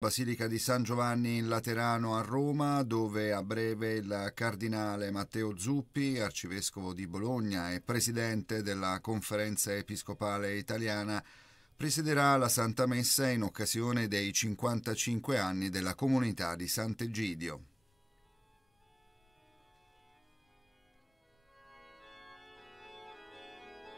Basilica di San Giovanni in Laterano a Roma, dove a breve il cardinale Matteo Zuppi, arcivescovo di Bologna e presidente della Conferenza Episcopale Italiana, presiderà la Santa Messa in occasione dei 55 anni della comunità di Sant'Egidio.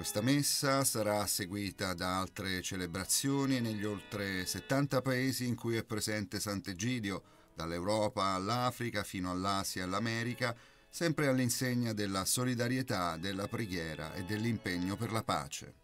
Questa messa sarà seguita da altre celebrazioni negli oltre 70 paesi in cui è presente Sant'Egidio, dall'Europa all'Africa fino all'Asia e all'America, sempre all'insegna della solidarietà, della preghiera e dell'impegno per la pace.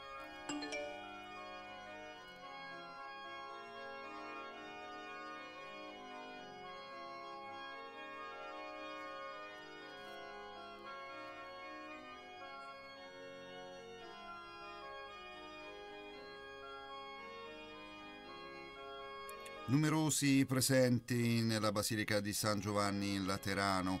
Numerosi presenti nella Basilica di San Giovanni in Laterano.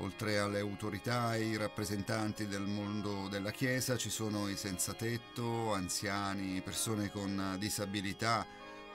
Oltre alle autorità e i rappresentanti del mondo della Chiesa ci sono i senza tetto, anziani, persone con disabilità,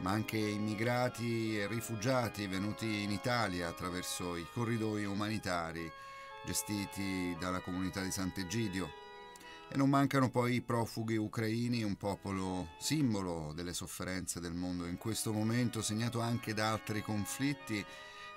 ma anche immigrati e rifugiati venuti in Italia attraverso i corridoi umanitari gestiti dalla comunità di Sant'Egidio. E non mancano poi i profughi ucraini, un popolo simbolo delle sofferenze del mondo in questo momento, segnato anche da altri conflitti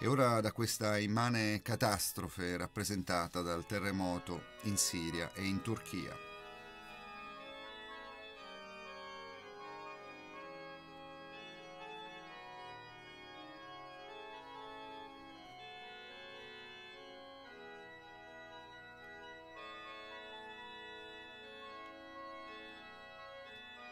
e ora da questa immane catastrofe rappresentata dal terremoto in Siria e in Turchia.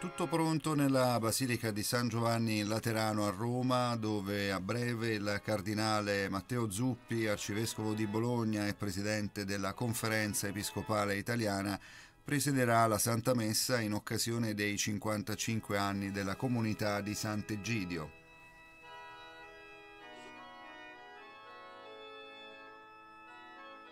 Tutto pronto nella Basilica di San Giovanni Laterano a Roma, dove a breve il cardinale Matteo Zuppi, arcivescovo di Bologna e presidente della Conferenza Episcopale Italiana, presiderà la Santa Messa in occasione dei 55 anni della comunità di Sant'Egidio.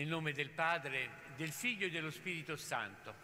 Nel nome del Padre, del Figlio e dello Spirito Santo.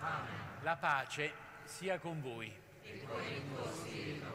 Amen. La pace sia con voi. E con il tuo spirito.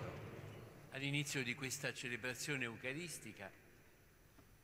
All'inizio di questa celebrazione eucaristica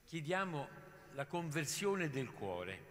chiediamo la conversione del cuore,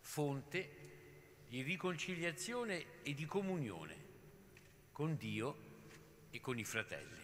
fonte di riconciliazione e di comunione con Dio e con i fratelli.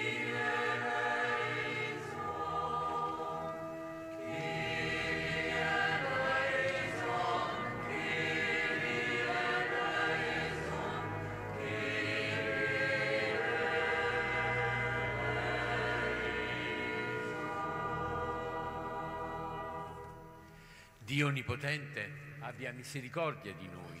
Dio Onnipotente abbia misericordia di noi,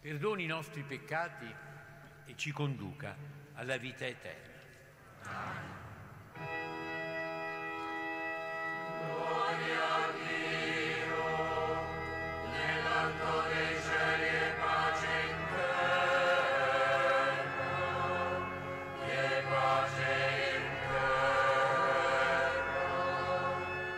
perdoni i nostri peccati e ci conduca alla vita eterna.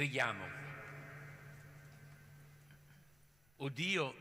Preghiamo. O Dio,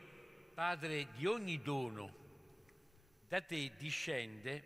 Padre di ogni dono, da te discende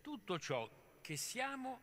tutto ciò che siamo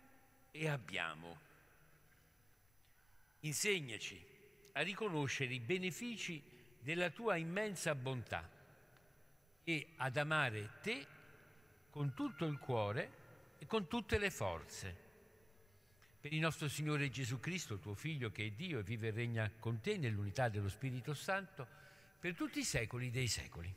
e abbiamo. Insegnaci a riconoscere i benefici della tua immensa bontà e ad amare te con tutto il cuore e con tutte le forze per il nostro Signore Gesù Cristo, tuo Figlio, che è Dio e vive e regna con te nell'unità dello Spirito Santo, per tutti i secoli dei secoli.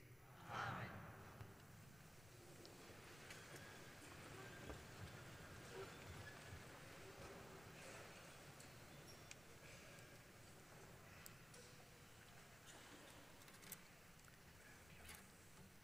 Amen.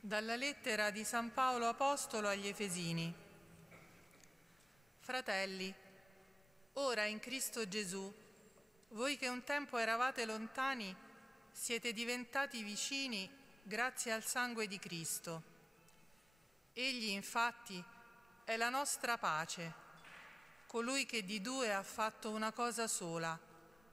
Dalla lettera di San Paolo Apostolo agli Efesini. Fratelli, ora in Cristo Gesù, voi che un tempo eravate lontani, siete diventati vicini grazie al sangue di Cristo. Egli infatti è la nostra pace, colui che di due ha fatto una cosa sola,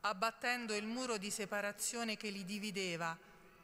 abbattendo il muro di separazione che li divideva,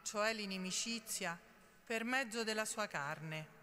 cioè l'inimicizia, per mezzo della sua carne.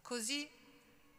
Così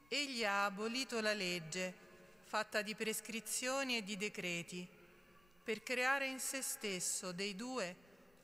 egli ha abolito la legge, fatta di prescrizioni e di decreti, per creare in se stesso dei due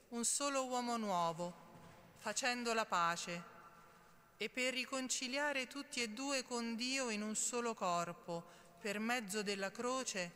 un solo uomo nuovo, facendo la pace, e per riconciliare tutti e due con Dio in un solo corpo, per mezzo della croce,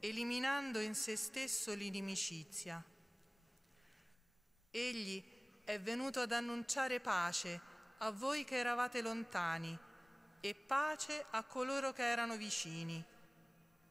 eliminando in se stesso l'inimicizia. Egli è venuto ad annunciare pace a voi che eravate lontani e pace a coloro che erano vicini.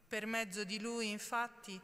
Per mezzo di lui, infatti,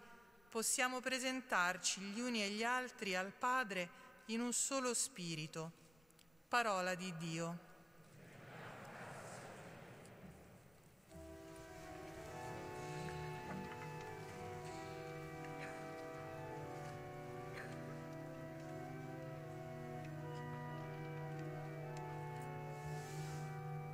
possiamo presentarci gli uni e gli altri al Padre in un solo spirito. Parola di Dio.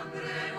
Andrea.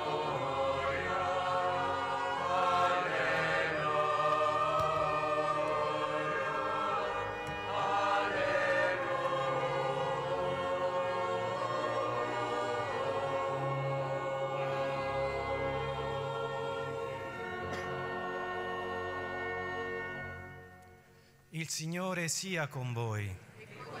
Il Signore sia con voi. Con.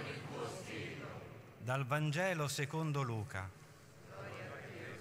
Dal Vangelo secondo Luca. Dio.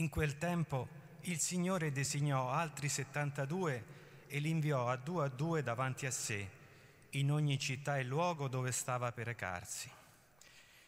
In quel tempo il Signore designò altri 72 e li inviò a due a due davanti a sé in ogni città e luogo dove stava per recarsi.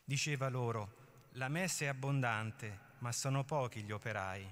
Diceva loro, la messe è abbondante, ma sono pochi gli operai.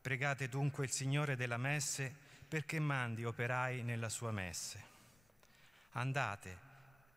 Pregate dunque il Signore della messe perché mandi operai nella sua messe. Andate,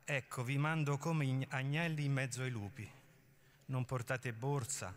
ecco vi mando come agnelli in mezzo ai lupi. Non portate borsa,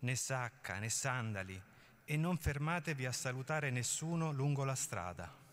né sacca, né sandali, e non fermatevi a salutare nessuno lungo la strada.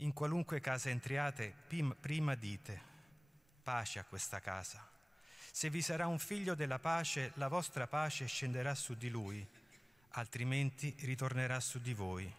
In qualunque casa entriate, prima dite, pace a questa casa. Se vi sarà un figlio della pace, la vostra pace scenderà su di lui, altrimenti ritornerà su di voi.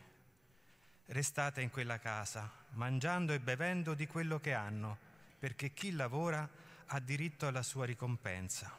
Restate in quella casa, mangiando e bevendo di quello che hanno, perché chi lavora ha diritto alla sua ricompensa.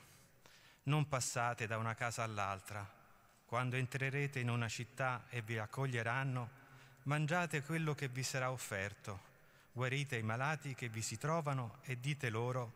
Non passate da una casa all'altra. Quando entrerete in una città e vi accoglieranno, mangiate quello che vi sarà offerto, guarite i malati che vi si trovano e dite loro,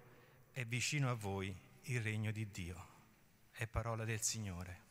è vicino a voi il regno di Dio. È parola del Signore.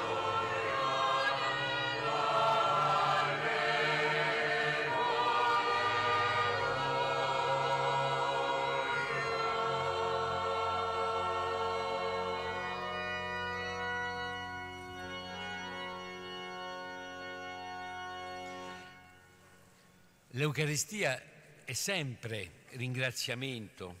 L'Eucaristia è sempre ringraziamento,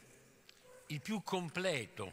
il più completo,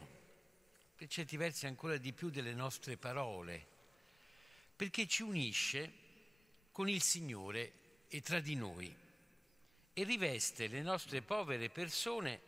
per certi versi ancora di più delle nostre parole, perché ci unisce con il Signore e tra di noi e riveste le nostre povere persone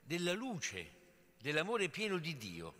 della luce, dell'amore pieno di Dio,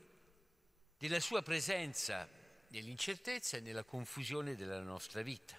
della sua presenza nell'incertezza e nella confusione della nostra vita.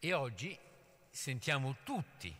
E oggi sentiamo tutti,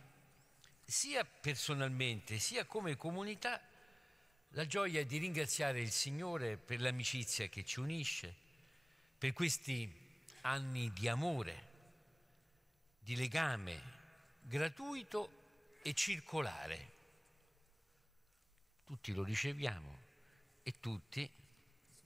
sia personalmente sia come comunità, la gioia di ringraziare il Signore per l'amicizia che ci unisce, per questi anni di amore, di legame gratuito e circolare. Tutti lo riceviamo e tutti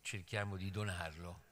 cerchiamo di donarlo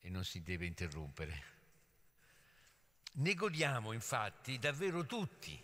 e non si deve interrompere. Ne godiamo infatti davvero tutti,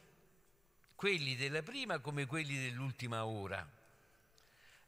quelli della prima come quelli dell'ultima ora.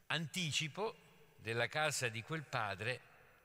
Anticipo della casa di quel padre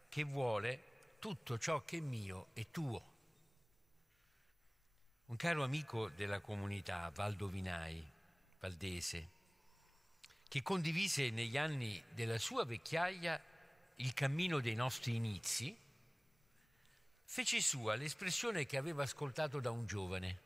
che vuole tutto ciò che è mio e tuo. Un caro amico della comunità, Valdo Vinai, valdese, che condivise negli anni della sua vecchiaia il cammino dei nostri inizi, fece sua l'espressione che aveva ascoltato da un giovane.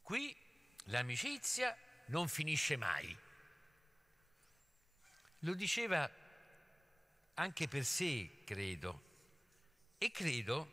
Qui l'amicizia non finisce mai. Lo diceva anche per sé, credo, e credo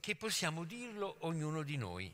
che possiamo dirlo ognuno di noi.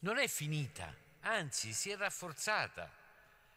Non è finita, anzi si è rafforzata,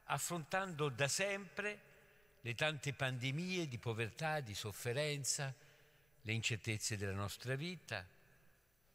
affrontando da sempre le tante pandemie di povertà, di sofferenza, le incertezze della nostra vita,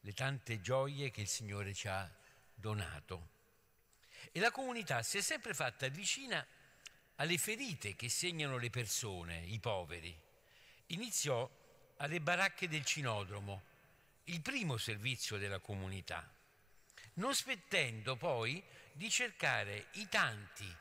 le tante gioie che il Signore ci ha donato. E la comunità si è sempre fatta vicina alle ferite che segnano le persone, i poveri. Iniziò alle baracche del cinodromo, il primo servizio della comunità, non spettendo poi di cercare i tanti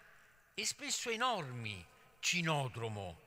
e spesso enormi cinodromo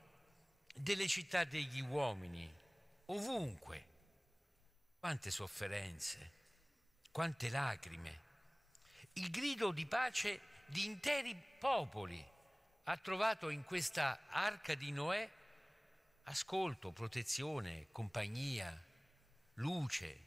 delle città degli uomini, ovunque. Quante sofferenze, quante lacrime. Il grido di pace di interi popoli ha trovato in questa arca di Noè ascolto, protezione, compagnia, luce,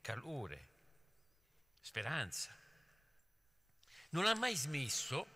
calore, speranza. Non ha mai smesso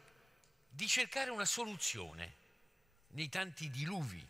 di cercare una soluzione nei tanti diluvi,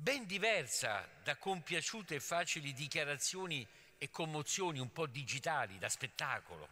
ben diversa da compiaciute e facili dichiarazioni e commozioni un po' digitali, da spettacolo.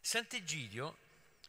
Sant'Egidio,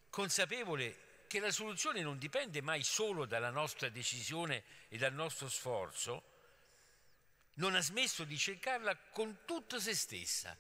consapevole che la soluzione non dipende mai solo dalla nostra decisione e dal nostro sforzo, non ha smesso di cercarla con tutto se stessa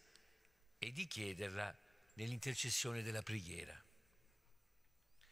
e di chiederla nell'intercessione della preghiera.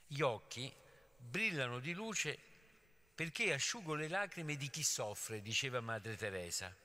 Gli occhi brillano di luce perché asciugo le lacrime di chi soffre, diceva Madre Teresa.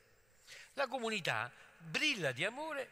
La comunità brilla di amore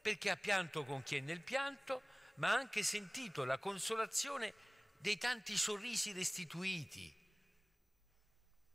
perché ha pianto con chi è nel pianto, ma ha anche sentito la consolazione dei tanti sorrisi restituiti,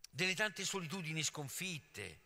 delle tante solitudini sconfitte,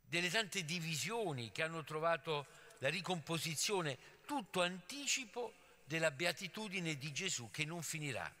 delle tante divisioni che hanno trovato la ricomposizione, tutto anticipo della beatitudine di Gesù che non finirà.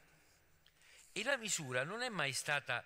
E la misura non è mai stata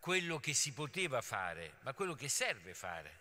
quello che si poteva fare, ma quello che serve fare.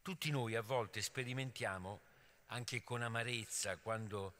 Tutti noi a volte sperimentiamo, anche con amarezza, quando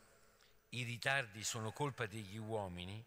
i ritardi sono colpa degli uomini,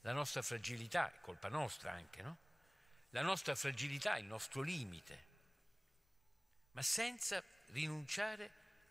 la nostra fragilità, è colpa nostra anche, no? La nostra fragilità, il nostro limite, ma senza rinunciare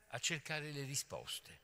a cercare le risposte.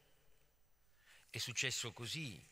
È successo così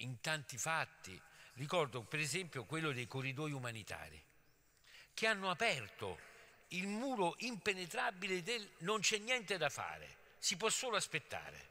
in tanti fatti. Ricordo per esempio quello dei corridoi umanitari, che hanno aperto il muro impenetrabile del non c'è niente da fare, si può solo aspettare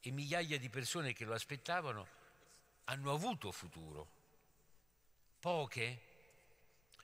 e migliaia di persone che lo aspettavano hanno avuto futuro. Poche?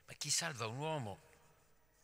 Ma chi salva un uomo?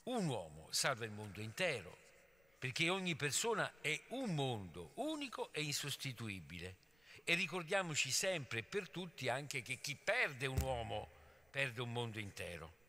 Un uomo salva il mondo intero, perché ogni persona è un mondo unico e insostituibile. E ricordiamoci sempre per tutti anche che chi perde un uomo perde un mondo intero.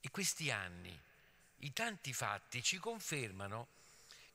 E questi anni, i tanti fatti ci confermano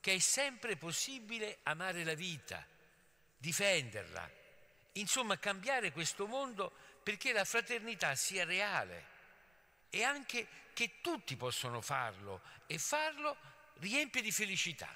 che è sempre possibile amare la vita, difenderla, insomma cambiare questo mondo perché la fraternità sia reale e anche che tutti possono farlo e farlo riempie di felicità,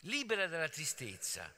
libera dalla tristezza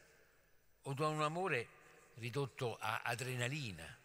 o da un amore ridotto a adrenalina,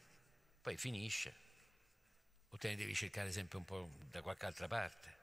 poi finisce o te ne devi cercare sempre un po' da qualche altra parte.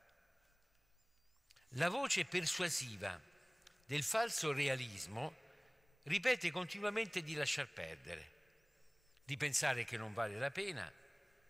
La voce persuasiva del falso realismo ripete continuamente di lasciar perdere, di pensare che non vale la pena,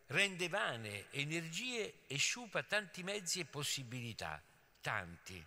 rende vane energie e sciupa tanti mezzi e possibilità, tanti.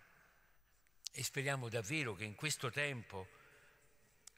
E speriamo davvero che in questo tempo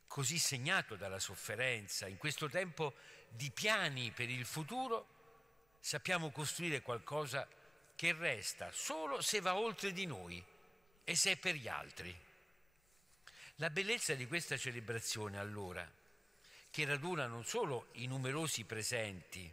così segnato dalla sofferenza, in questo tempo di piani per il futuro, sappiamo costruire qualcosa che resta solo se va oltre di noi e se è per gli altri. La bellezza di questa celebrazione allora, che raduna non solo i numerosi presenti,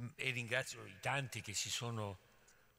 mm, e ringrazio i tanti che si sono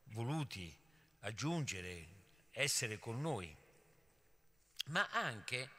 voluti aggiungere, essere con noi, ma anche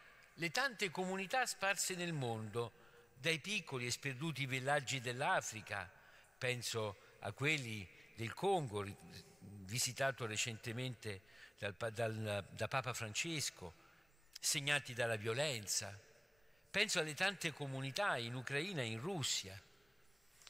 le tante comunità sparse nel mondo, dai piccoli e sperduti villaggi dell'Africa, penso a quelli del Congo, visitato recentemente dal, dal, da Papa Francesco, segnati dalla violenza. Penso alle tante comunità in Ucraina e in Russia,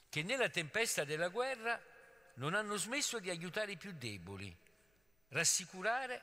che nella tempesta della guerra non hanno smesso di aiutare i più deboli, rassicurare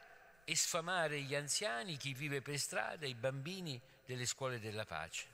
e sfamare gli anziani, chi vive per strada, i bambini delle scuole della pace.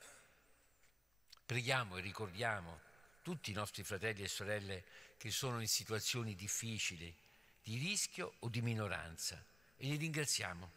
Preghiamo e ricordiamo tutti i nostri fratelli e sorelle che sono in situazioni difficili, di rischio o di minoranza e li ringraziamo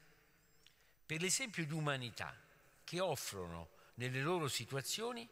per l'esempio di umanità che offrono nelle loro situazioni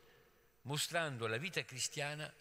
mostrando la vita cristiana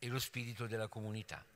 e lo spirito della comunità.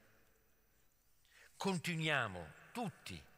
continuiamo tutti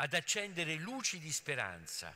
ad accendere luci di speranza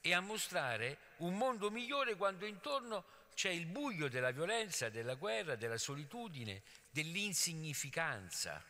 e a mostrare un mondo migliore quando intorno c'è il buio della violenza, della guerra, della solitudine, dell'insignificanza.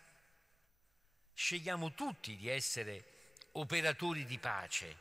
Scegliamo tutti di essere operatori di pace,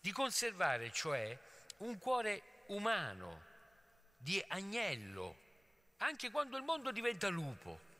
di conservare cioè un cuore umano, di agnello, anche quando il mondo diventa lupo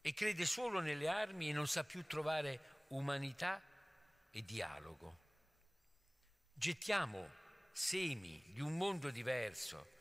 e crede solo nelle armi e non sa più trovare umanità e dialogo. Gettiamo semi di un mondo diverso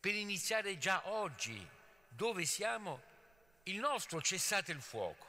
per iniziare già oggi, dove siamo, il nostro cessate il fuoco,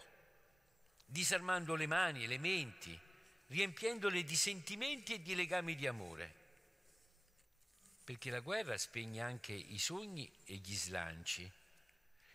disarmando le mani e le menti, riempiendole di sentimenti e di legami di amore. Perché la guerra spegne anche i sogni e gli slanci.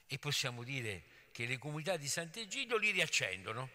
E possiamo dire che le comunità di Sant'Egidio li riaccendono,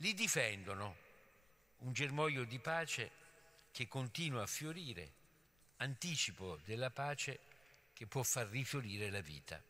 li difendono. Un germoglio di pace che continua a fiorire, anticipo della pace che può far rifiorire la vita.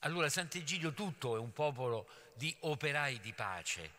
Allora Sant'Egidio tutto è un popolo di operai di pace,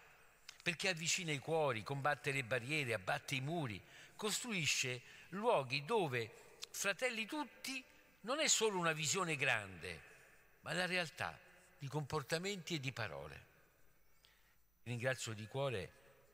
perché avvicina i cuori, combatte le barriere, abbatte i muri, costruisce luoghi dove fratelli tutti non è solo una visione grande, ma la realtà di comportamenti e di parole. Ringrazio di cuore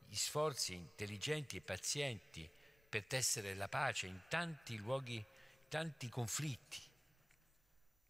gli sforzi intelligenti e pazienti per tessere la pace in tanti luoghi, tanti conflitti,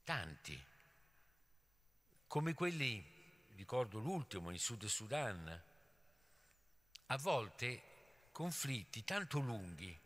tanti, come quelli, ricordo l'ultimo in Sud Sudan, a volte conflitti tanto lunghi,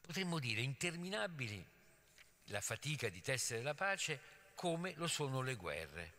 potremmo dire interminabili, la fatica di tessere la pace come lo sono le guerre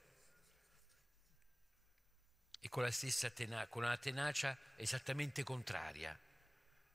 e con tenacia, con una tenacia esattamente contraria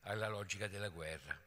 alla logica della guerra.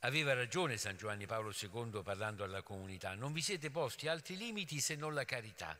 Aveva ragione San Giovanni Paolo II parlando alla comunità, non vi siete posti altri limiti se non la carità.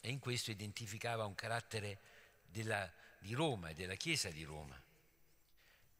E in questo identificava un carattere della, di Roma e della Chiesa di Roma.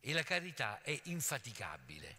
E la carità è infaticabile,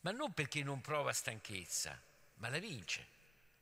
ma non perché non prova stanchezza, ma la vince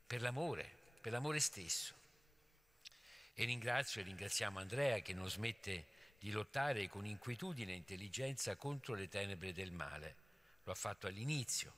per l'amore, per l'amore stesso. E ringrazio e ringraziamo Andrea che non smette di lottare con inquietudine e intelligenza contro le tenebre del male. Lo ha fatto all'inizio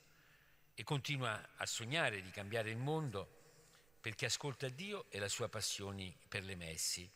e continua a sognare di cambiare il mondo perché ascolta Dio e la sua passione per le messi.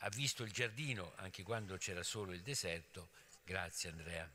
Ha visto il giardino anche quando c'era solo il deserto. Grazie Andrea.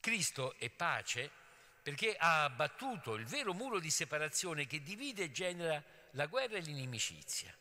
Cristo è pace perché ha abbattuto il vero muro di separazione che divide e genera la guerra e l'inimicizia.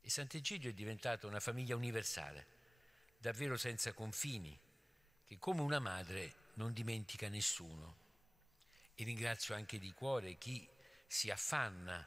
E Sant'Egidio è diventata una famiglia universale, davvero senza confini, che come una madre non dimentica nessuno. E ringrazio anche di cuore chi si affanna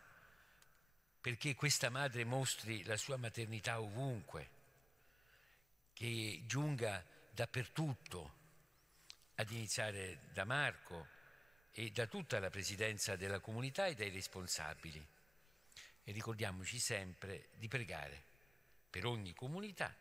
perché questa madre mostri la sua maternità ovunque, che giunga dappertutto, ad iniziare da Marco e da tutta la presidenza della comunità e dai responsabili e ricordiamoci sempre di pregare per ogni comunità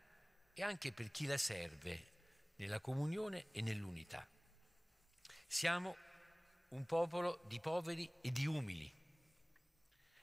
e anche per chi la serve nella comunione e nell'unità. Siamo un popolo di poveri e di umili,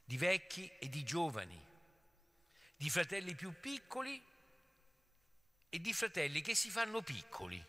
di vecchi e di giovani, di fratelli più piccoli e di fratelli che si fanno piccoli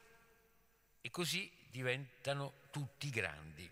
e così diventano tutti grandi.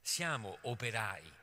Siamo operai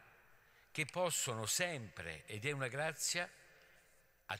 che possono sempre, ed è una grazia,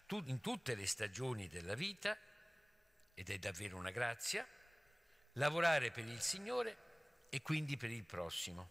tu, in tutte le stagioni della vita, ed è davvero una grazia, lavorare per il Signore e quindi per il prossimo,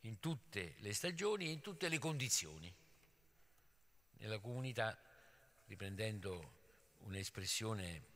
in tutte le stagioni e in tutte le condizioni. Nella comunità, riprendendo un'espressione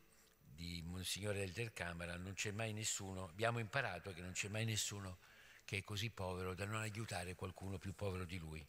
di Monsignore Elder Camera, non c'è mai nessuno, abbiamo imparato che non c'è mai nessuno che è così povero da non aiutare qualcuno più povero di lui.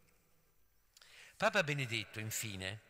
Papa Benedetto, infine,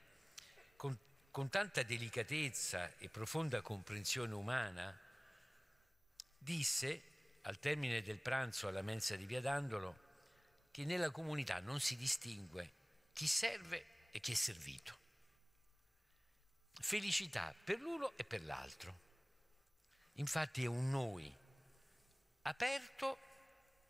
con, con tanta delicatezza e profonda comprensione umana, disse, al termine del pranzo alla mensa di Via Dandolo, che nella comunità non si distingue chi serve e chi è servito. Felicità per l'uno e per l'altro. Infatti è un noi aperto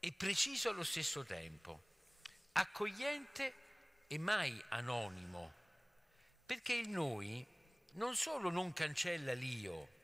e preciso allo stesso tempo, accogliente e mai anonimo, perché il noi non solo non cancella l'io,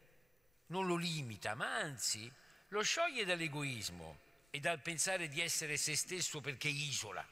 non lo limita, ma anzi lo scioglie dall'egoismo e dal pensare di essere se stesso perché isola.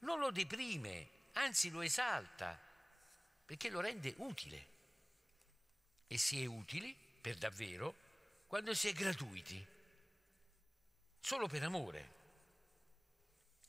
Non lo deprime, anzi lo esalta, perché lo rende utile. E si è utili, per davvero, quando si è gratuiti, solo per amore.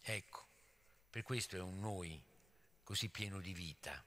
Ecco, per questo è un noi così pieno di vita.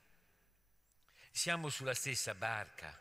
Siamo sulla stessa barca,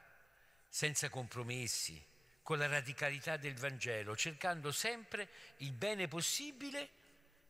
senza compromessi, con la radicalità del Vangelo, cercando sempre il bene possibile,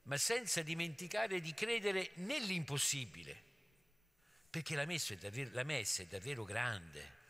ma senza dimenticare di credere nell'impossibile, perché la messa è davvero, la messa è davvero grande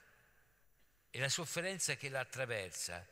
e la sofferenza che la attraversa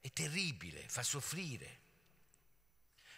è terribile, fa soffrire.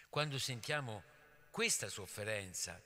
Quando sentiamo questa sofferenza,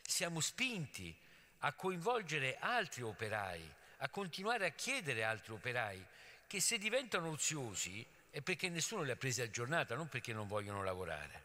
siamo spinti a coinvolgere altri operai, a continuare a chiedere altri operai che se diventano oziosi è perché nessuno li ha presi a giornata, non perché non vogliono lavorare.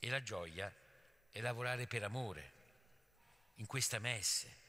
E la gioia è lavorare per amore, in questa messe.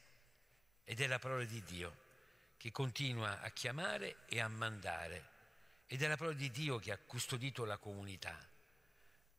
Ed è la parola di Dio che continua a chiamare e a mandare. Ed è la parola di Dio che ha custodito la comunità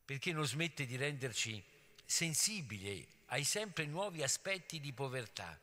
perché non smette di renderci sensibili ai sempre nuovi aspetti di povertà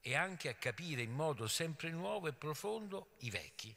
e anche a capire in modo sempre nuovo e profondo i vecchi.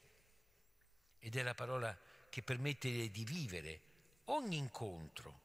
Ed è la parola che permette di vivere ogni incontro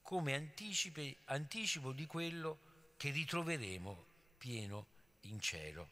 come anticipe, anticipo di quello che ritroveremo pieno in cielo.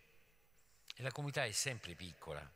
E la comunità è sempre piccola,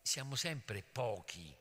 siamo sempre pochi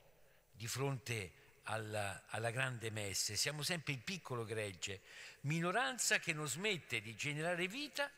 di fronte alla, alla, grande messe, siamo sempre il piccolo gregge, minoranza che non smette di generare vita,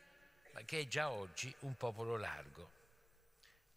ma che è già oggi un popolo largo.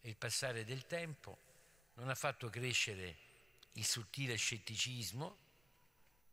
E il passare del tempo non ha fatto crescere il sottile scetticismo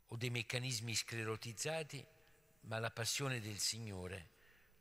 o dei meccanismi sclerotizzati, ma la passione del Signore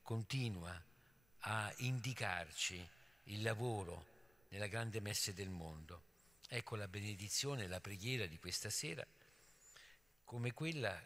continua a indicarci il lavoro nella grande messe del mondo. Ecco la benedizione, la preghiera di questa sera, come quella,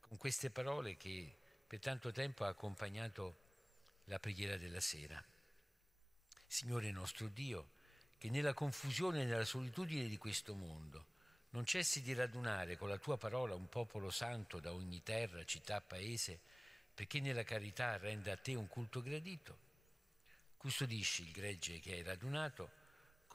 con queste parole che per tanto tempo ha accompagnato la preghiera della sera. Signore nostro Dio, che nella confusione e nella solitudine di questo mondo non cessi di radunare con la tua parola un popolo santo da ogni terra, città, paese, perché nella carità renda a te un culto gradito. Custodisci il gregge che hai radunato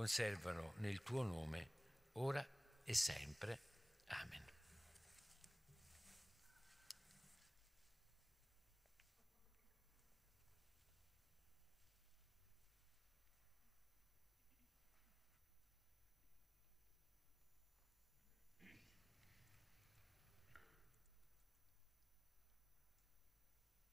conservano nel tuo nome, ora e sempre. Amen.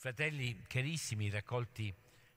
Fratelli carissimi, raccolti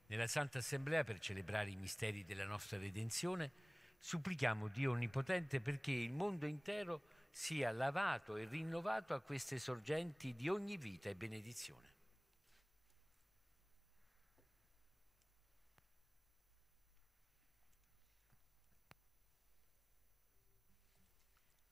nella Santa Assemblea per celebrare i misteri della nostra redenzione, supplichiamo Dio Onnipotente perché il mondo intero sia lavato e rinnovato a queste sorgenti di ogni vita e benedizione.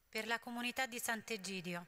Per la comunità di Sant'Egidio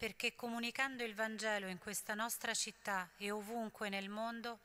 perché comunicando il Vangelo in questa nostra città e ovunque nel mondo,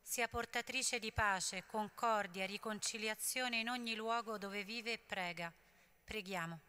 sia portatrice di pace, concordia, riconciliazione in ogni luogo dove vive e prega. Preghiamo.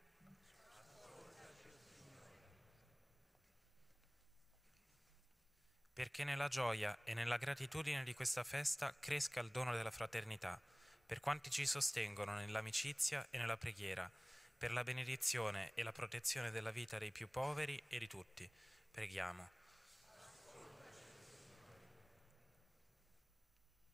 Perché nella gioia e nella gratitudine di questa festa cresca il dono della fraternità, per quanti ci sostengono nell'amicizia e nella preghiera, per la benedizione e la protezione della vita dei più poveri e di tutti. Preghiamo.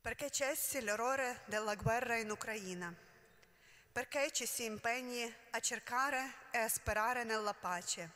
Perché cessi l'orrore della guerra in Ucraina, perché ci si impegni a cercare e a sperare nella pace,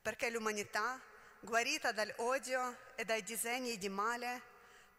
perché l'umanità, guarita dall'odio e dai disegni di male,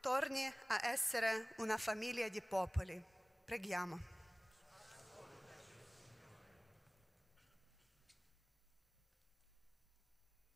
torni a essere una famiglia di popoli. Preghiamo.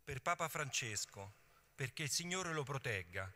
Per Papa Francesco, perché il Signore lo protegga,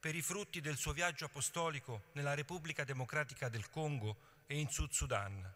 per i frutti del suo viaggio apostolico nella Repubblica Democratica del Congo e in Sud Sudan,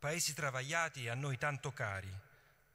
paesi travagliati e a noi tanto cari,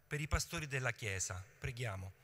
per i pastori della Chiesa, preghiamo.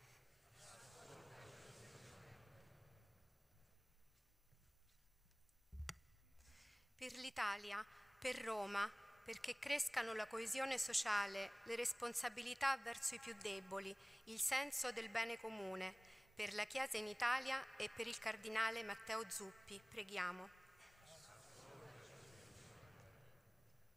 Per l'Italia, per Roma, perché crescano la coesione sociale, le responsabilità verso i più deboli, il senso del bene comune, per la Chiesa in Italia e per il Cardinale Matteo Zuppi. Preghiamo.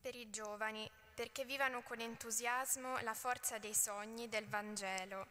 Per i giovani, perché vivano con entusiasmo la forza dei sogni del Vangelo.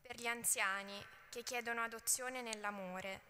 Per gli anziani, che chiedono adozione nell'amore,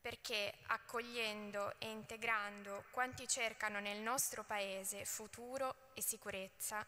perché accogliendo e integrando quanti cercano nel nostro Paese futuro e sicurezza,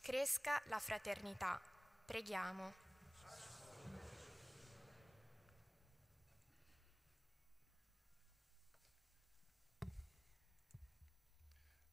cresca la fraternità. Preghiamo.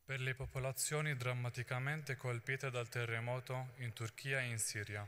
Per le popolazioni drammaticamente colpite dal terremoto in Turchia e in Siria.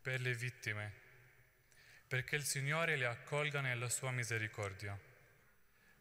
Per le vittime. Perché il Signore le accolga nella sua misericordia.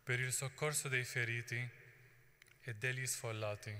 Per il soccorso dei feriti e degli sfollati.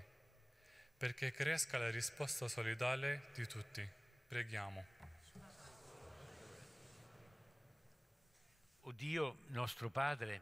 Perché cresca la risposta solidale di tutti. Preghiamo. O Dio nostro Padre,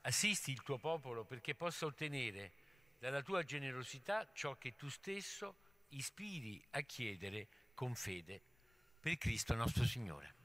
assisti il tuo popolo perché possa ottenere dalla tua generosità ciò che tu stesso ispiri a chiedere con fede per Cristo nostro Signore.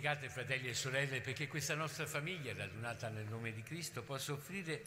Pregate fratelli e sorelle perché questa nostra famiglia, radunata nel nome di Cristo, possa offrire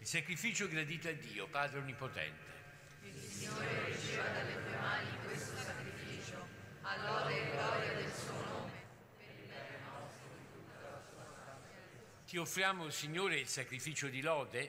il sacrificio gradito a Dio, Padre Onnipotente. Il Signore riceva dalle tue mani questo sacrificio, allora e gloria del suo nome, per il bene nostro e tutta la sua famiglia. Ti offriamo, Signore, il sacrificio di lode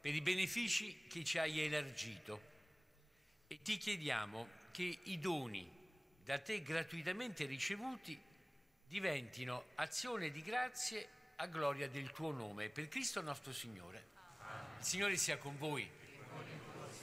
per i benefici che ci hai elargito e ti chiediamo che i doni da te gratuitamente ricevuti diventino azione di grazie a gloria del tuo nome, per Cristo nostro Signore. Il Signore sia con voi,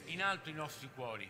in alto i nostri cuori,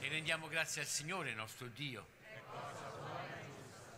e rendiamo grazie al Signore nostro Dio.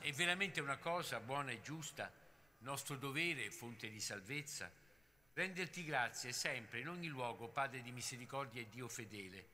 È veramente una cosa buona e giusta, nostro dovere fonte di salvezza, renderti grazie sempre, in ogni luogo, Padre di misericordia e Dio fedele,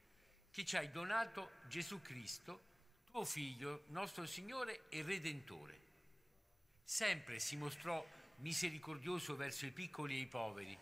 che ci hai donato Gesù Cristo, tuo Figlio, nostro Signore e Redentore. Sempre si mostrò misericordioso verso i piccoli e i poveri,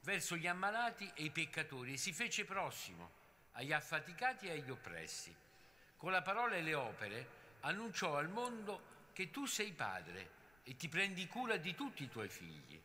verso gli ammalati e i peccatori e si fece prossimo agli affaticati e agli oppressi. Con la parola e le opere annunciò al mondo che tu sei padre e ti prendi cura di tutti i tuoi figli.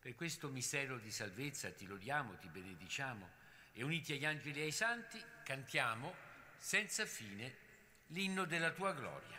Per questo mistero di salvezza ti lodiamo, ti benediciamo e uniti agli angeli e ai santi cantiamo senza fine l'inno della tua gloria.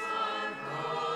Santo.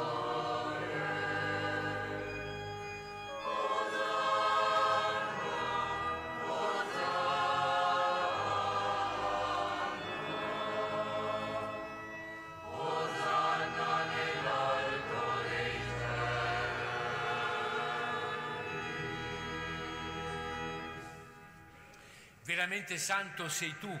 Veramente santo sei tu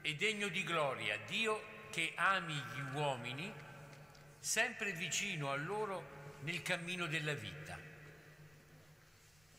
e degno di gloria, Dio che ami gli uomini, sempre vicino a loro nel cammino della vita.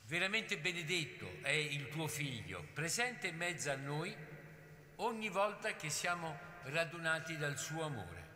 Veramente benedetto è il tuo figlio, presente in mezzo a noi ogni volta che siamo radunati dal suo amore.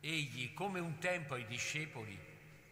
Egli, come un tempo ai discepoli,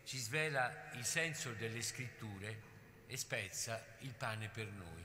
ci svela il senso delle scritture e spezza il pane per noi.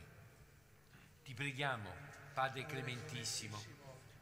Preghiamo, Padre Clementissimo,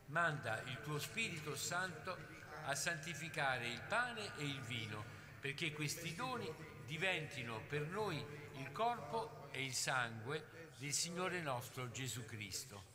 manda il tuo Spirito Santo a santificare il pane e il vino, perché questi doni diventino per noi il corpo e il sangue del Signore nostro Gesù Cristo.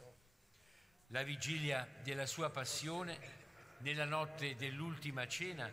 La vigilia della sua passione, nella notte dell'ultima cena,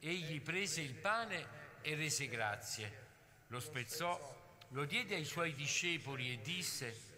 egli prese il pane e rese grazie, lo spezzò, lo diede ai suoi discepoli e disse,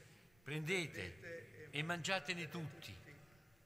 Prendete e mangiatene tutti.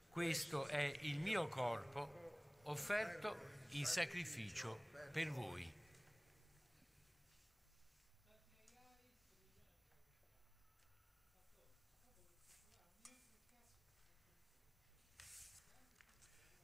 Questo è il mio corpo offerto in sacrificio per voi.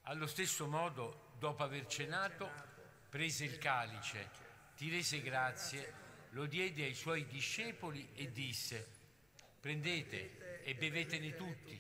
Allo stesso modo, dopo aver cenato, prese il calice, ti rese grazie, lo diede ai suoi discepoli e disse, Prendete e bevetene tutti.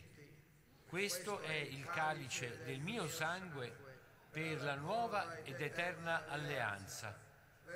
Questo è il calice del mio sangue per la nuova ed eterna alleanza,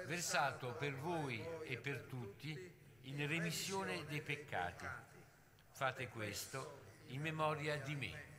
versato per voi e per tutti in remissione dei peccati. Fate questo in memoria di me.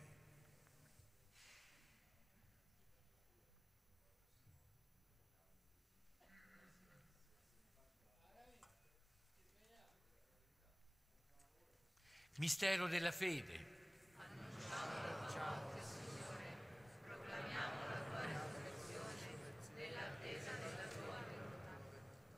Mistero della fede.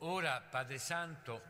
Ora, Padre Santo,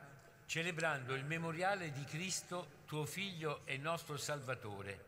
celebrando il memoriale di Cristo, tuo Figlio e nostro Salvatore,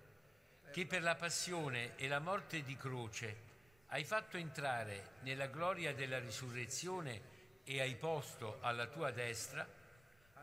che per la passione e la morte di croce hai fatto entrare nella gloria della risurrezione e hai posto alla tua destra,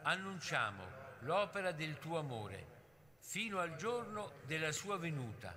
annunciamo l'opera del tuo amore fino al giorno della sua venuta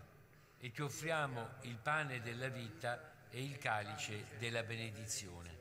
e ti offriamo il pane della vita e il calice della benedizione.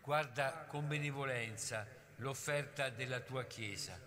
Guarda con benevolenza l'offerta della tua Chiesa.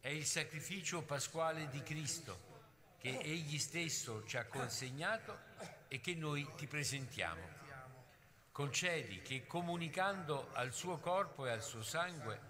È il sacrificio pasquale di Cristo che Egli stesso ci ha consegnato e che noi ti presentiamo. Concedi che comunicando al suo corpo e al suo sangue,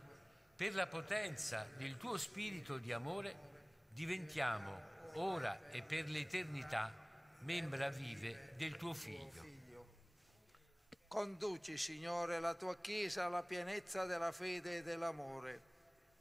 per la potenza del tuo spirito di amore, diventiamo ora e per l'eternità membra vive del tuo Figlio. Conduci, Signore, la tua Chiesa alla pienezza della fede e dell'amore,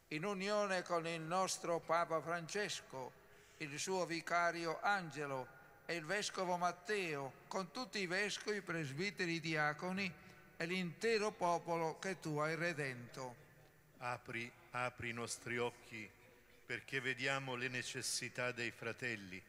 in unione con il nostro Papa Francesco, il suo vicario Angelo e il Vescovo Matteo, con tutti i vescovi, presbiteri, diaconi e l'intero popolo che tu hai redento. Apri, apri i nostri occhi perché vediamo le necessità dei fratelli.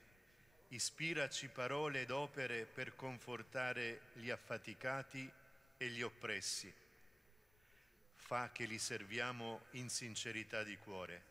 Ispiraci parole ed opere per confortare gli affaticati e gli oppressi. Fa che li serviamo in sincerità di cuore,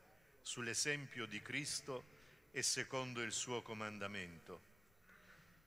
sull'esempio di Cristo e secondo il suo comandamento.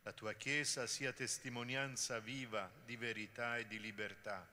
La tua Chiesa sia testimonianza viva di verità e di libertà,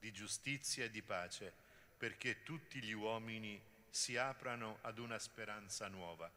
di giustizia e di pace, perché tutti gli uomini si aprano ad una speranza nuova.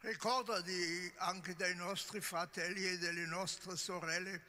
Ricordati anche dei nostri fratelli e delle nostre sorelle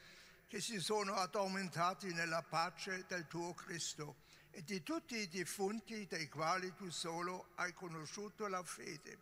che si sono addormentati nella pace del tuo Cristo e di tutti i defunti dei quali tu solo hai conosciuto la fede.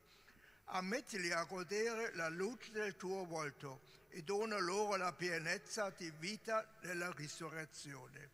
Ammettili a godere la luce del tuo volto e dona loro la pienezza di vita nella risurrezione.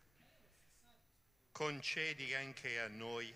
Concedi anche a noi,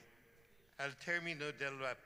al termine della,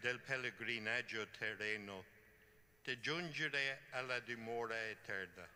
del pellegrinaggio terreno, di giungere alla dimora eterna,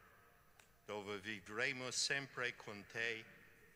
dove vivremo sempre con te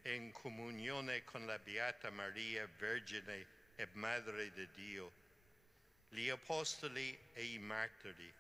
in comunione con la Beata Maria, Vergine e Madre di Dio, gli Apostoli e i Martiri,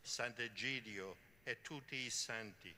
Sant'Egidio e tutti i santi,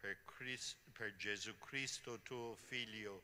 per, Christ, per Gesù Cristo tuo Figlio,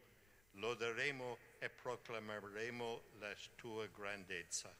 loderemo e proclameremo la tua grandezza.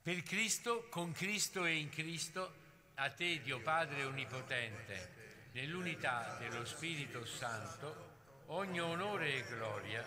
Per Cristo, con Cristo e in Cristo, a te Dio Padre Onnipotente, nell'unità dello Spirito Santo, ogni onore e gloria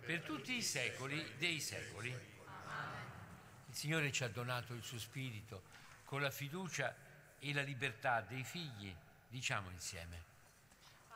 per tutti i secoli dei secoli. Il Signore ci ha donato il suo Spirito con la fiducia e la libertà dei figli. Diciamo insieme.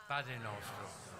Padre nostro,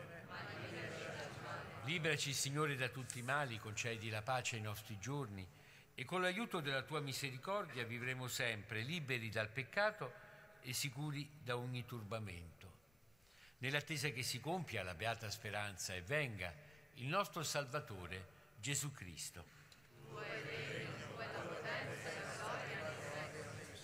Liberaci, Signore, da tutti i mali, concedi la pace ai nostri giorni e con l'aiuto della tua misericordia vivremo sempre liberi dal peccato e sicuri da ogni turbamento. Nell'attesa che si compia la beata speranza e venga il nostro Salvatore Gesù Cristo.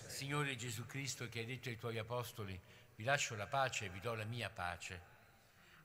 Signore Gesù Cristo che hai detto ai tuoi apostoli, vi lascio la pace e vi do la mia pace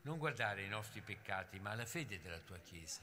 non guardare i nostri peccati, ma la fede della tua Chiesa.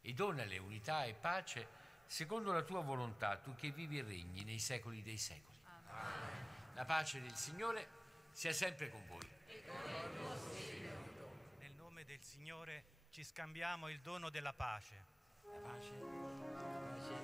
E donale unità e pace secondo la tua volontà, tu che vivi e regni nei secoli dei secoli. Amen. La pace del Signore sia sempre con voi. E con il tuo spirito. Nel nome del Signore ci scambiamo il dono della pace. La pace. La pace.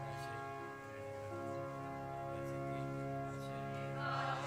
Pace. Pace.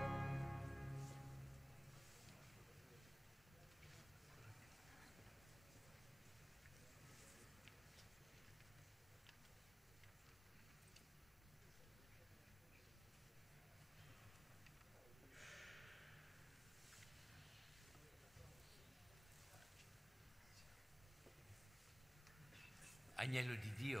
Agnello di Dio,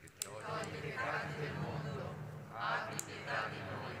che toglie i peccati del mondo, abbi pietà di noi.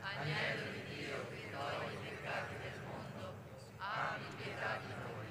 Agnello di Dio, che toglie i peccati del mondo, abbi pietà di noi.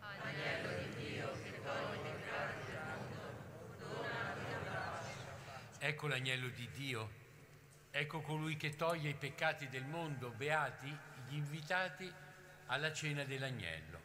Agnello di Dio, che toglie i peccati del mondo, dona la pace. ecco l'agnello di Dio, ecco colui che toglie i peccati del mondo, beati gli invitati alla cena dell'agnello.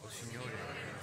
O Signore,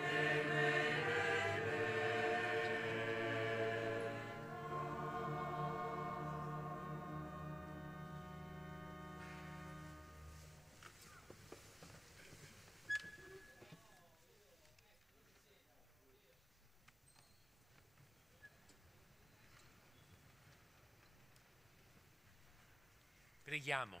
Preghiamo.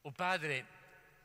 O Padre,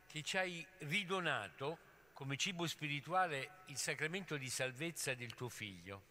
che ci hai ridonato come cibo spirituale il sacramento di salvezza del tuo Figlio,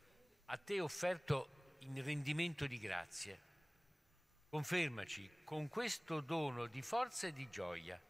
a te offerto in rendimento di grazie. Confermaci con questo dono di forza e di gioia,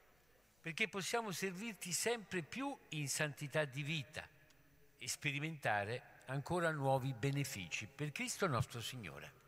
perché possiamo servirti sempre più in santità di vita e sperimentare ancora nuovi benefici per Cristo nostro Signore.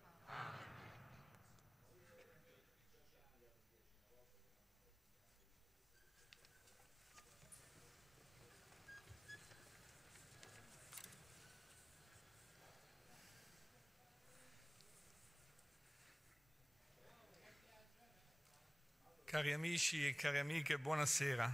Cari amici e cari amiche, buonasera.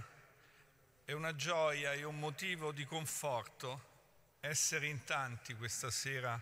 È una gioia e un motivo di conforto essere in tanti questa sera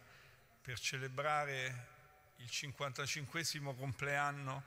per celebrare il 55 compleanno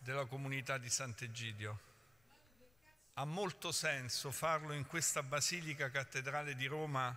della comunità di Sant'Egidio. Ha molto senso farlo in questa Basilica Cattedrale di Roma,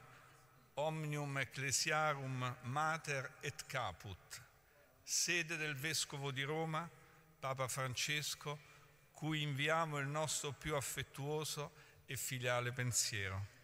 Omnium Ecclesiarum Mater et Caput, sede del Vescovo di Roma, Papa Francesco, cui inviamo il nostro più affettuoso e filiale pensiero.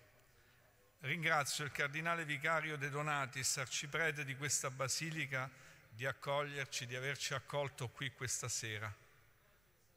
Ringrazio il Cardinale Vicario De Donatis, arciprete di questa Basilica, di accoglierci, di averci accolto qui questa sera.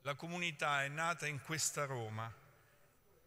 La comunità è nata in questa Roma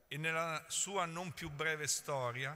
e nella sua non più breve storia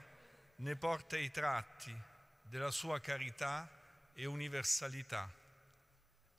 ne porta i tratti della sua carità e universalità.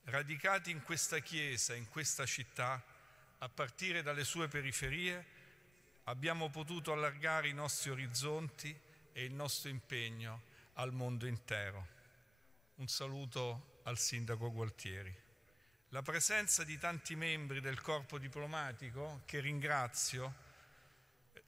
Radicati in questa chiesa, in questa città, a partire dalle sue periferie, abbiamo potuto allargare i nostri orizzonti e il nostro impegno al mondo intero. Un saluto al sindaco Gualtieri. La presenza di tanti membri del corpo diplomatico, che ringrazio,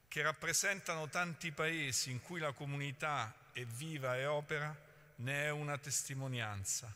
che rappresentano tanti paesi in cui la comunità è viva e opera, ne è una testimonianza.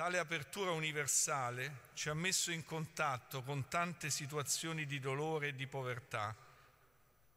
Tale apertura universale ci ha messo in contatto con tante situazioni di dolore e di povertà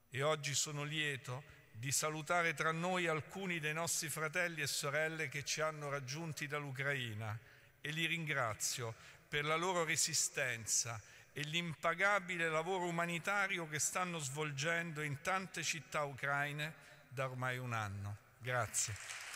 e oggi sono lieto di salutare tra noi alcuni dei nostri fratelli e sorelle che ci hanno raggiunti dall'Ucraina e li ringrazio per la loro resistenza e l'impagabile lavoro umanitario che stanno svolgendo in tante città ucraine da ormai un anno. Grazie.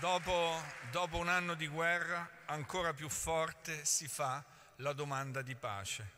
Dopo, dopo, un anno di guerra, ancora più forte si fa la domanda di pace.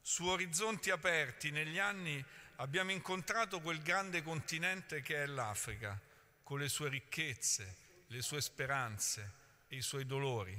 Su orizzonti aperti negli anni abbiamo incontrato quel grande continente che è l'Africa, con le sue ricchezze, le sue speranze e i suoi dolori.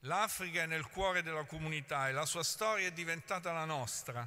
L'Africa è nel cuore della comunità e la sua storia è diventata la nostra.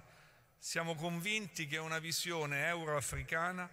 Siamo convinti che una visione euroafricana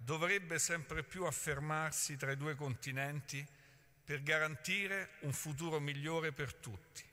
dovrebbe sempre più affermarsi tra i due continenti per garantire un futuro migliore per tutti.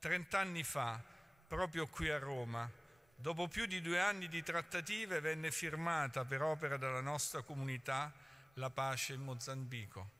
Trent'anni fa, proprio qui a Roma, dopo più di due anni di trattative, venne firmata per opera della nostra comunità la pace in Mozambico.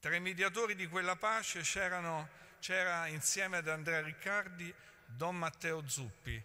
Tra i mediatori di quella pace c'era insieme ad Andrea Riccardi Don Matteo Zuppi,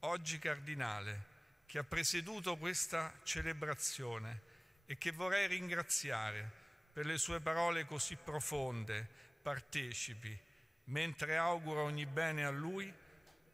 oggi cardinale, che ha presieduto questa celebrazione e che vorrei ringraziare per le sue parole così profonde, partecipi, mentre auguro ogni bene a lui,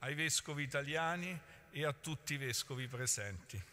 ai vescovi italiani e a tutti i vescovi presenti.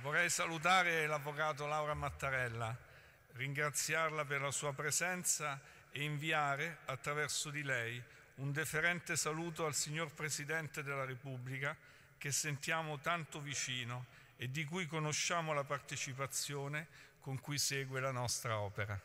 Vorrei salutare l'avvocato Laura Mattarella ringraziarla per la sua presenza e inviare attraverso di lei un deferente saluto al signor Presidente della Repubblica che sentiamo tanto vicino e di cui conosciamo la partecipazione con cui segue la nostra opera.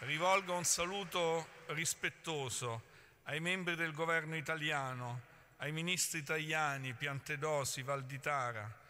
Rivolgo un saluto rispettoso ai membri del governo italiano, ai ministri Tajani, Piantedosi, Valditara,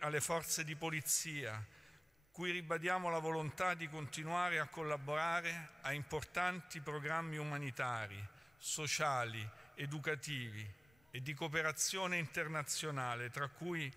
alle forze di polizia, cui ribadiamo la volontà di continuare a collaborare a importanti programmi umanitari, sociali, educativi e di cooperazione internazionale, tra cui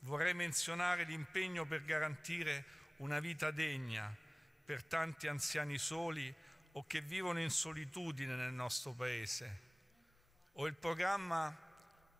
vorrei menzionare l'impegno per garantire una vita degna per tanti anziani soli o che vivono in solitudine nel nostro Paese, o il programma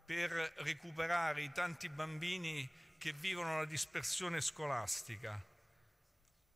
per recuperare i tanti bambini che vivono la dispersione scolastica,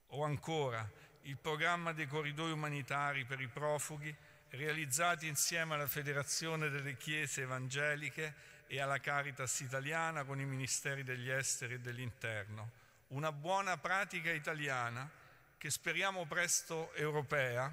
o ancora il programma dei corridoi umanitari per i profughi realizzati insieme alla Federazione delle Chiese Evangeliche e alla Caritas italiana con i Ministeri degli Esteri e dell'Interno. Una buona pratica italiana che speriamo presto europea,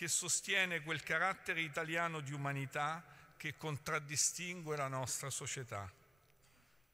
che sostiene quel carattere italiano di umanità che contraddistingue la nostra società.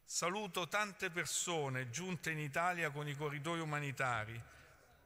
Saluto tante persone giunte in Italia con i corridoi umanitari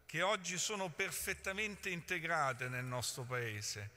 che oggi sono perfettamente integrate nel nostro Paese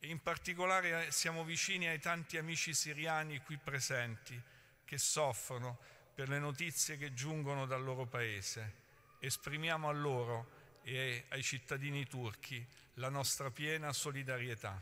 in particolare siamo vicini ai tanti amici siriani qui presenti che soffrono per le notizie che giungono dal loro Paese. Esprimiamo a loro e ai cittadini turchi la nostra piena solidarietà.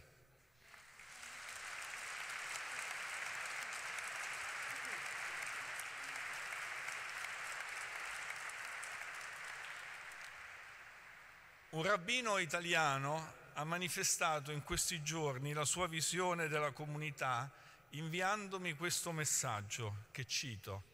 Un rabbino italiano ha manifestato in questi giorni la sua visione della comunità inviandomi questo messaggio che cito.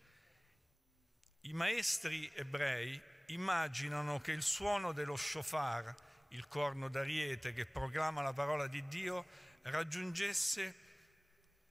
I maestri ebrei immaginano che il suono dello shofar, il corno d'ariete che proclama la parola di Dio, raggiungesse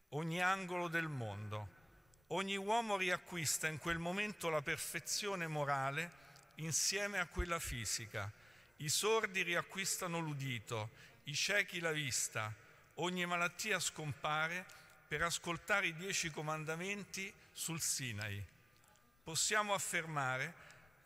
ogni angolo del mondo. Ogni uomo riacquista in quel momento la perfezione morale insieme a quella fisica i sordi riacquistano l'udito, i ciechi la vista, ogni malattia scompare per ascoltare i dieci comandamenti sul Sinai. Possiamo affermare,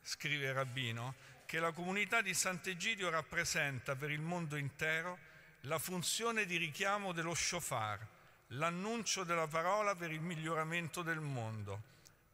scrive Rabbino, che la comunità di Sant'Egidio rappresenta per il mondo intero la funzione di richiamo dello shofar, l'annuncio della parola per il miglioramento del mondo,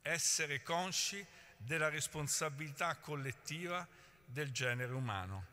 essere consci della responsabilità collettiva del genere umano.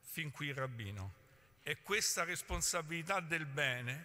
Fin qui il rabbino. È questa responsabilità del bene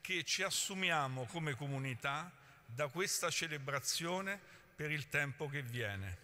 che ci assumiamo come comunità da questa celebrazione per il tempo che viene.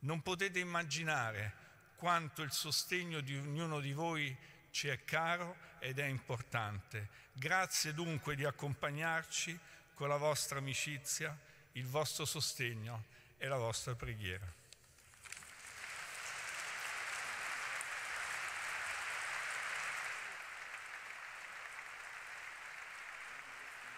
Non potete immaginare quanto il sostegno di ognuno di voi ci è caro ed è importante. Grazie dunque di accompagnarci con la vostra amicizia, il vostro sostegno e la vostra preghiera.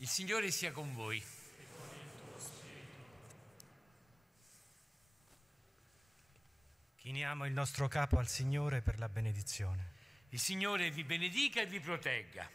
Il Signore sia con voi. Chiniamo il nostro capo al Signore per la benedizione. Il Signore vi benedica e vi protegga.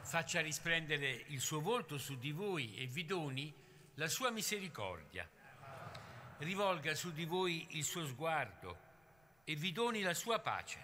Faccia risplendere il suo volto su di voi e vi doni la sua misericordia. Rivolga su di voi il suo sguardo e vi doni la sua pace.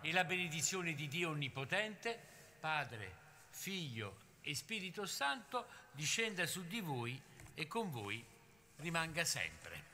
E la benedizione di Dio Onnipotente, Padre, Figlio e Spirito Santo discenda su di voi e con voi rimanga sempre.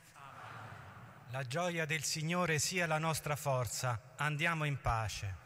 La gioia del Signore sia la nostra forza. Andiamo in pace.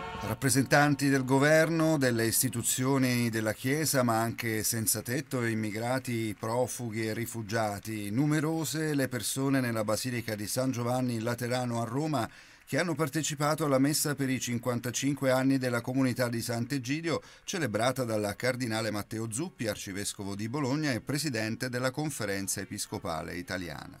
Rappresentanti del governo, delle istituzioni della Chiesa, ma anche senza tetto, immigrati, profughi e rifugiati. Numerose le persone nella Basilica di San Giovanni in Laterano a Roma che hanno partecipato alla messa per i 55 anni della comunità di Sant'Egidio, celebrata dal cardinale Matteo Zuppi, arcivescovo di Bologna e presidente della conferenza episcopale italiana.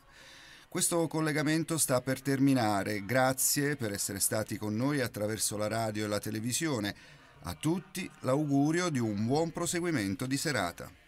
Questo collegamento sta per terminare. Grazie per essere stati con noi attraverso la radio e la televisione. A tutti l'augurio di un buon proseguimento di serata.